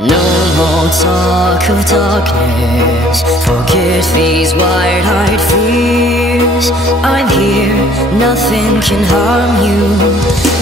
No more talk of darkness? Forget these wide-eyed fears. I'm here, nothing can harm you.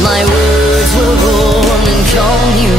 My words will warm and calm you.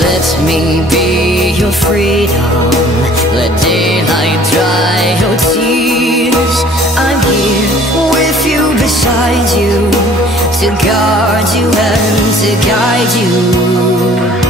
Let me be your freedom. Let daylight dry your tears. I'm here with you, beside you To guard you and to guide you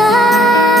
love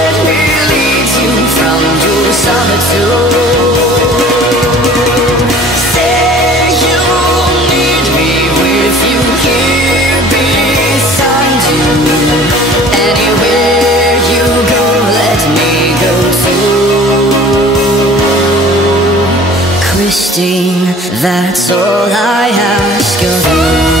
Christine, that's all I ask of you